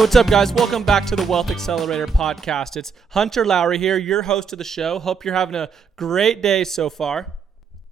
What's up, guys? Welcome back to the Wealth Accelerator podcast. It's Hunter Lowry here, your host of the show. Hope you're having a great day so far.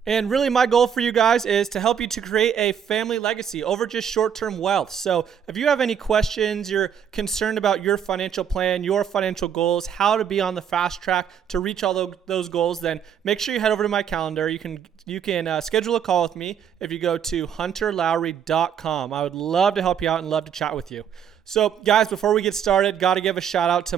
And really, my goal for you guys is to help you to create a family legacy over just short term wealth. So, if you have any questions, you're concerned about your financial plan, your financial goals, how to be on the fast track to reach all those goals, then make sure you head over to my calendar. You can you can uh, schedule a call with me if you go to hunterlowry.com. I would love to help you out and love to chat with you. So, guys, before we get started, got to give a shout out to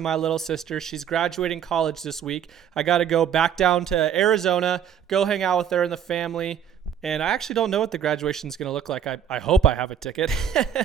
my little sister. She's graduating college this week. I got to go back down to Arizona, go hang out with her and the family. And I actually don't know what the graduation is going to look like. I, I hope I have a ticket.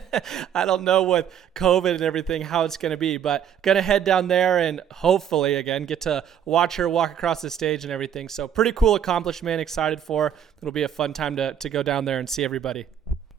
I don't know with COVID and everything how it's going to be, but going to head down there and hopefully, again, get to watch her walk across the stage and everything. So, pretty cool accomplishment. Excited for. It'll be a fun time to, to go down there and see everybody.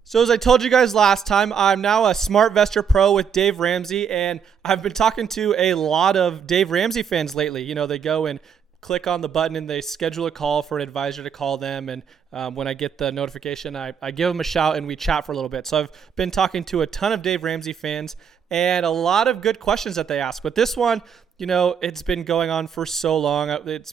So, as I told you guys last time, I'm now a Smart SmartVestor Pro with Dave Ramsey, and I've been talking to a lot of Dave Ramsey fans lately. You know, they go and click on the button and they schedule a call for an advisor to call them. And um, when I get the notification, I, I give them a shout and we chat for a little bit. So, I've been talking to a ton of Dave Ramsey fans and a lot of good questions that they ask. But this one, you know, it's been going on for so long. Uh, it's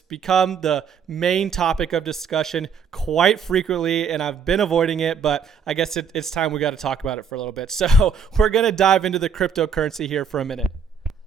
become the main topic of discussion quite frequently, and I've been avoiding it, but I guess it, it's time we got to talk about it for a little bit. So, we're going to dive into the cryptocurrency here for a minute.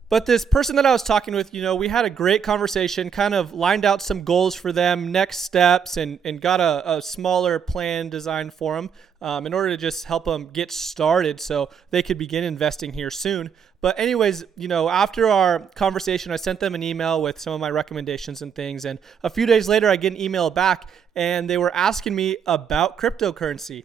But this person that I was talking with, you know, we had a great conversation, kind of lined out some goals for them, next steps, and, and got a, a smaller plan designed for them um, in order to just help them get started so they could begin investing here soon. But, anyways, you know, after our conversation, I sent them an email with some of my recommendations and things. And a few days later, I get an email back and they were asking me about cryptocurrency.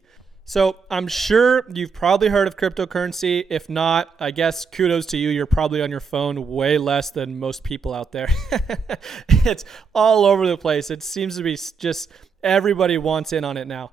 So I'm sure you've probably heard of cryptocurrency. If not, I guess kudos to you. You're probably on your phone way less than most people out there. it's all over the place. It seems to be just everybody wants in on it now.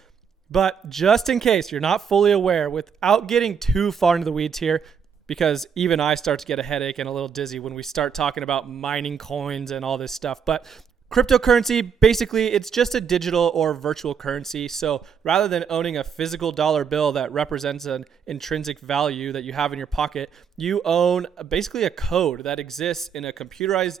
But just in case you're not fully aware, without getting too far into the weeds here, because even I start to get a headache and a little dizzy when we start talking about mining coins and all this stuff. But Cryptocurrency, basically, it's just a digital or virtual currency. So rather than owning a physical dollar bill that represents an intrinsic value that you have in your pocket, you own basically a code that exists in a computerized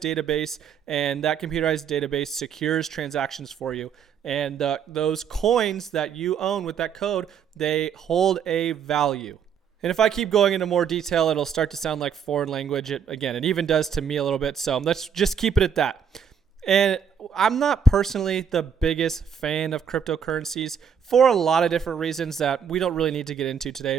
database, and that computerized database secures transactions for you. And uh, those coins that you own with that code, they hold a value. And if I keep going into more detail, it'll start to sound like foreign language. It, again, it even does to me a little bit. So let's just keep it at that. And I'm not personally the biggest fan of cryptocurrencies for a lot of different reasons that we don't really need to get into today.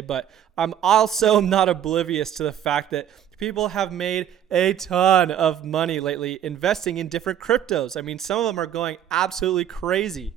But I'm also not oblivious to the fact that people have made a ton of money lately investing in different cryptos. I mean, some of them are going absolutely crazy.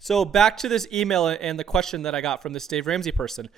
So, back to this email and the question that I got from this Dave Ramsey person.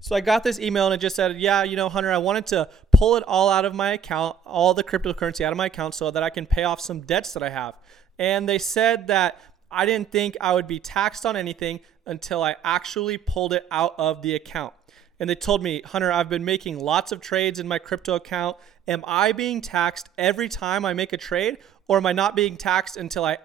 So I got this email and it just said, yeah, you know, Hunter, I wanted to pull it all out of my account, all the cryptocurrency out of my account so that I can pay off some debts that I have. And they said that I didn't think I would be taxed on anything until I actually pulled it out of the account. And they told me, Hunter, I've been making lots of trades in my crypto account. Am I being taxed every time I make a trade, or am I not being taxed until I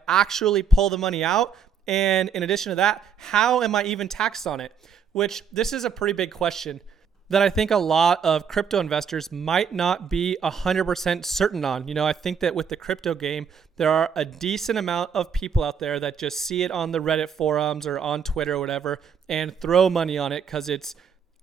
actually pull the money out? And in addition to that, how am I even taxed on it? Which this is a pretty big question that I think a lot of crypto investors might not be 100% certain on. You know, I think that with the crypto game, there are a decent amount of people out there that just see it on the Reddit forums or on Twitter or whatever and throw money on it because it's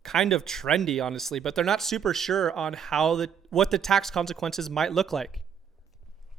kind of trendy, honestly, but they're not super sure on how the what the tax consequences might look like.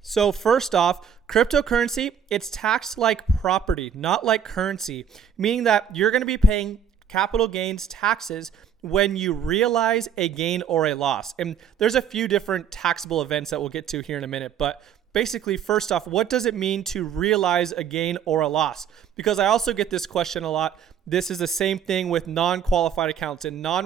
So, first off, Cryptocurrency, it's taxed like property, not like currency, meaning that you're going to be paying capital gains taxes when you realize a gain or a loss. And there's a few different taxable events that we'll get to here in a minute, but basically, first off, what does it mean to realize a gain or a loss? Because I also get this question a lot. This is the same thing with non qualified accounts and non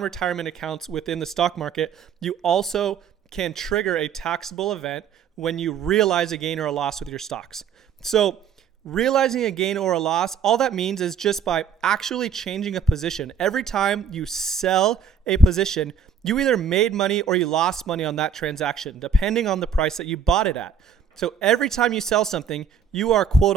retirement accounts within the stock market. You also can trigger a taxable event when you realize a gain or a loss with your stocks. So, realizing a gain or a loss, all that means is just by actually changing a position. Every time you sell a position, you either made money or you lost money on that transaction, depending on the price that you bought it at. So every time you sell something, you are quote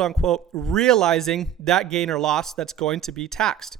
unquote realizing that gain or loss that's going to be taxed.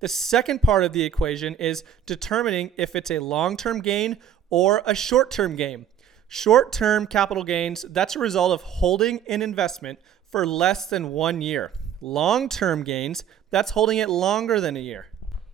The second part of the equation is determining if it's a long term gain or a short term gain. Short term capital gains, that's a result of holding an investment for less than one year. Long term gains, that's holding it longer than a year.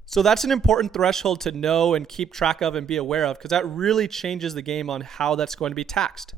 So that's an important threshold to know and keep track of and be aware of because that really changes the game on how that's going to be taxed.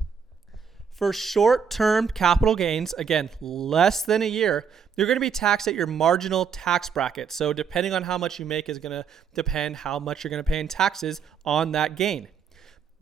For short term capital gains, again, less than a year, you're going to be taxed at your marginal tax bracket. So, depending on how much you make, is going to depend how much you're going to pay in taxes on that gain.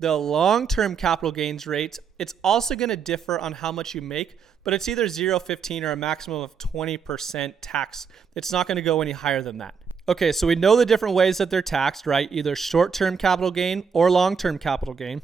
The long term capital gains rate, it's also going to differ on how much you make, but it's either 0, 15, or a maximum of 20% tax. It's not going to go any higher than that. Okay, so we know the different ways that they're taxed, right? Either short term capital gain or long term capital gain.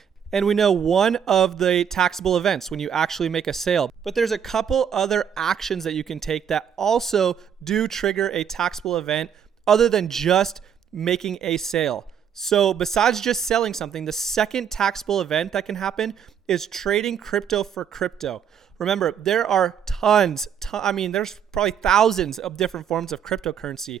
And we know one of the taxable events when you actually make a sale. But there's a couple other actions that you can take that also do trigger a taxable event other than just making a sale. So, besides just selling something, the second taxable event that can happen is trading crypto for crypto. Remember, there are tons, I mean, there's probably thousands of different forms of cryptocurrency,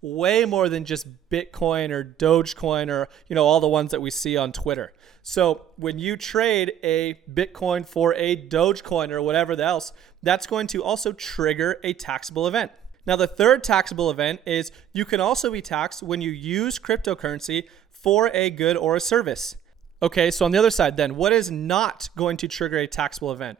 way more than just Bitcoin or Dogecoin or, you know, all the ones that we see on Twitter. So when you trade a Bitcoin for a Dogecoin or whatever else, that's going to also trigger a taxable event. Now, the third taxable event is you can also be taxed when you use cryptocurrency for a good or a service. Okay, so on the other side, then, what is not going to trigger a taxable event?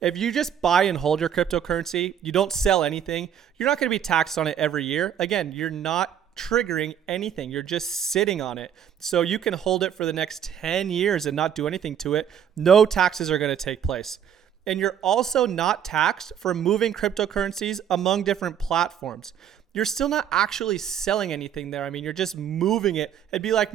If you just buy and hold your cryptocurrency, you don't sell anything, you're not going to be taxed on it every year. Again, you're not triggering anything. You're just sitting on it. So you can hold it for the next 10 years and not do anything to it. No taxes are going to take place. And you're also not taxed for moving cryptocurrencies among different platforms. You're still not actually selling anything there. I mean, you're just moving it. It'd be like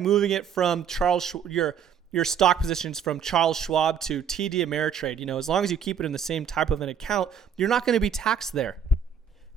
moving it from Charles your your stock positions from Charles Schwab to TD Ameritrade. You know, as long as you keep it in the same type of an account, you're not going to be taxed there.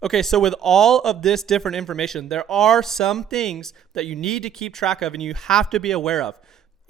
Okay, so with all of this different information, there are some things that you need to keep track of and you have to be aware of.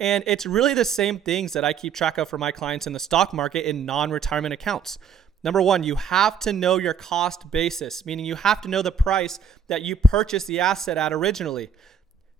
And it's really the same things that I keep track of for my clients in the stock market in non retirement accounts. Number one, you have to know your cost basis, meaning you have to know the price that you purchased the asset at originally.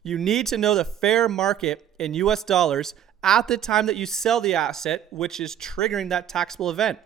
You need to know the fair market in US dollars at the time that you sell the asset, which is triggering that taxable event.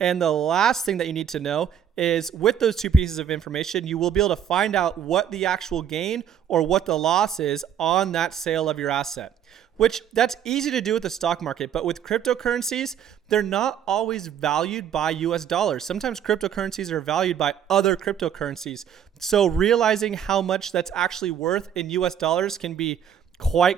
And the last thing that you need to know is with those two pieces of information, you will be able to find out what the actual gain or what the loss is on that sale of your asset. Which that's easy to do with the stock market, but with cryptocurrencies, they're not always valued by US dollars. Sometimes cryptocurrencies are valued by other cryptocurrencies. So realizing how much that's actually worth in US dollars can be quite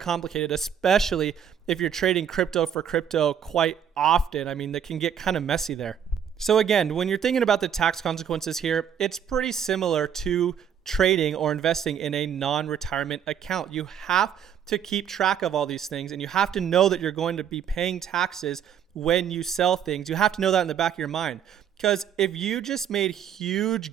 complicated, especially if you're trading crypto for crypto quite often. I mean, that can get kind of messy there. So, again, when you're thinking about the tax consequences here, it's pretty similar to trading or investing in a non retirement account. You have to keep track of all these things and you have to know that you're going to be paying taxes when you sell things. You have to know that in the back of your mind. Because if you just made huge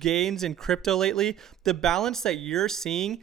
gains in crypto lately, the balance that you're seeing,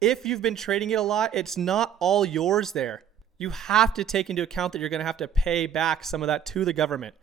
if you've been trading it a lot, it's not all yours there. You have to take into account that you're going to have to pay back some of that to the government.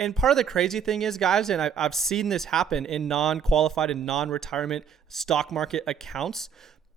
And part of the crazy thing is, guys, and I, have seen this happen in non qualified and non retirement stock market accounts,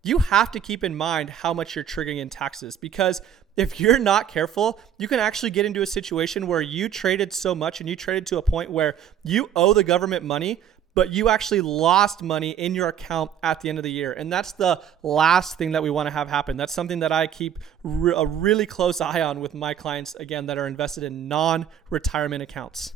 you have to keep in mind how much you're triggering in taxes. Because if you're not careful, you can actually get into a situation where you traded so much and you traded to a point where you owe the government money, but you actually lost money in your account at the end of the year. And that's the last thing that we want to have happen. That's something that I keep re- a really close eye on with my clients, again, that are invested in non retirement accounts.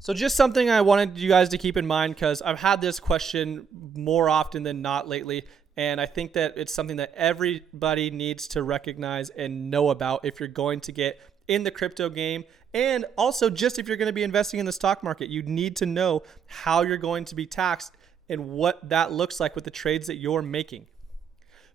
So, just something I wanted you guys to keep in mind because I've had this question more often than not lately. And I think that it's something that everybody needs to recognize and know about if you're going to get in the crypto game. And also, just if you're going to be investing in the stock market, you need to know how you're going to be taxed and what that looks like with the trades that you're making.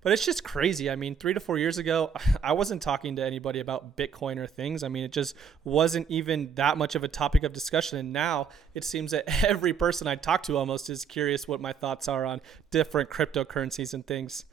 But it's just crazy. I mean, three to four years ago, I wasn't talking to anybody about Bitcoin or things. I mean, it just wasn't even that much of a topic of discussion. And now it seems that every person I talk to almost is curious what my thoughts are on different cryptocurrencies and things.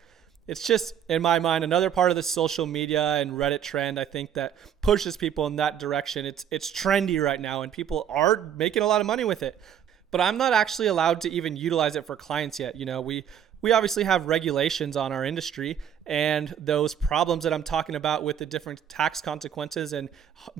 It's just, in my mind, another part of the social media and Reddit trend. I think that pushes people in that direction. It's it's trendy right now, and people are making a lot of money with it. But I'm not actually allowed to even utilize it for clients yet. You know, we we obviously have regulations on our industry and those problems that I'm talking about with the different tax consequences and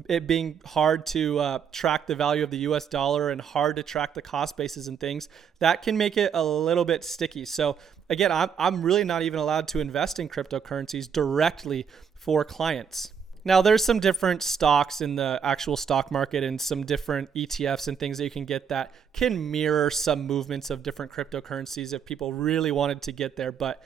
it being hard to uh, track the value of the US dollar and hard to track the cost bases and things, that can make it a little bit sticky. So, again, I'm, I'm really not even allowed to invest in cryptocurrencies directly for clients. Now, there's some different stocks in the actual stock market and some different ETFs and things that you can get that can mirror some movements of different cryptocurrencies if people really wanted to get there. But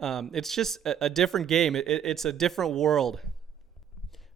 um, it's just a, a different game, it, it's a different world.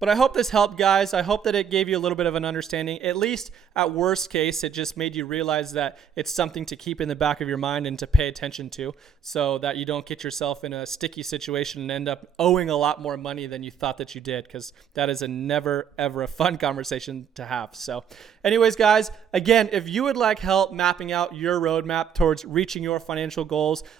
But I hope this helped, guys. I hope that it gave you a little bit of an understanding. At least at worst case, it just made you realize that it's something to keep in the back of your mind and to pay attention to so that you don't get yourself in a sticky situation and end up owing a lot more money than you thought that you did, because that is a never, ever a fun conversation to have. So, anyways, guys, again, if you would like help mapping out your roadmap towards reaching your financial goals,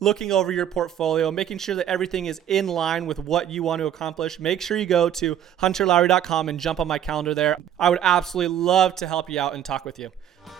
looking over your portfolio, making sure that everything is in line with what you want to accomplish, make sure you go to Hunter hunterlowry.com and jump on my calendar there. I would absolutely love to help you out and talk with you.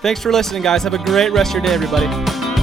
Thanks for listening, guys. Have a great rest of your day, everybody.